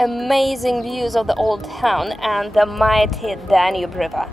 amazing views of the old town and the mighty Danube River,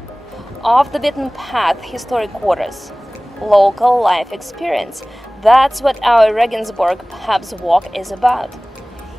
off the beaten path historic quarters, local life experience. That's what our Regensburg Pubs Walk is about.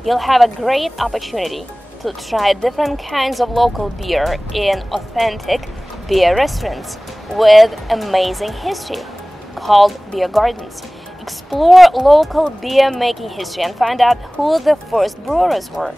You'll have a great opportunity to try different kinds of local beer in authentic beer restaurants with amazing history called beer gardens. Explore local beer making history and find out who the first brewers were.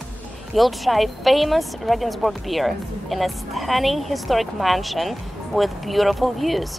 You'll try famous Regensburg beer in a stunning historic mansion with beautiful views,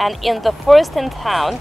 and in the first in town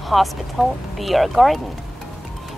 hospital beer garden.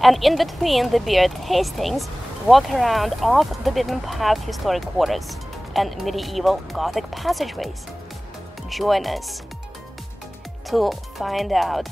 And in between the beer tastings, walk around off the beaten path historic quarters and medieval Gothic passageways. Join us to find out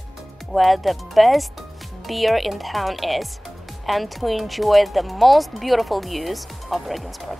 where the best beer in town is and to enjoy the most beautiful views of Regensburg.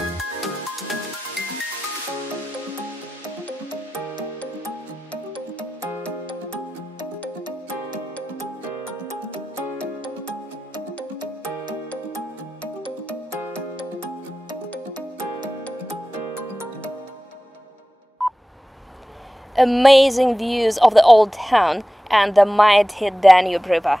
Amazing views of the old town and the mighty Danube River,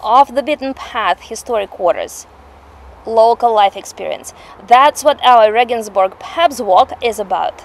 off the beaten path historic quarters, local life experience. That's what our Regensburg Pubs Walk is about.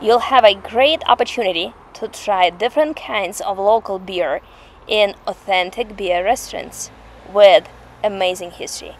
You'll have a great opportunity to try different kinds of local beer in authentic beer restaurants with amazing history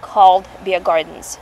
called beer gardens.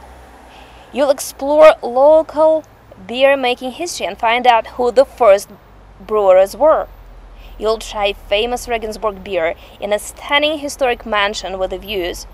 You'll explore local beer making history and find out who the first brewers were. You'll try famous Regensburg beer in a stunning historic mansion with views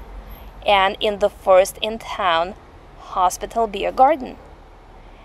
and in the first in town hospital beer garden.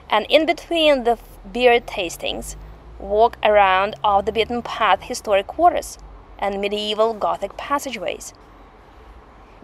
And in between the beer tastings, walk around off the beaten path historic quarters and medieval Gothic passageways.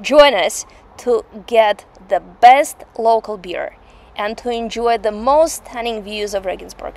Join us to get the best local beer and to enjoy the most stunning views of Regensburg.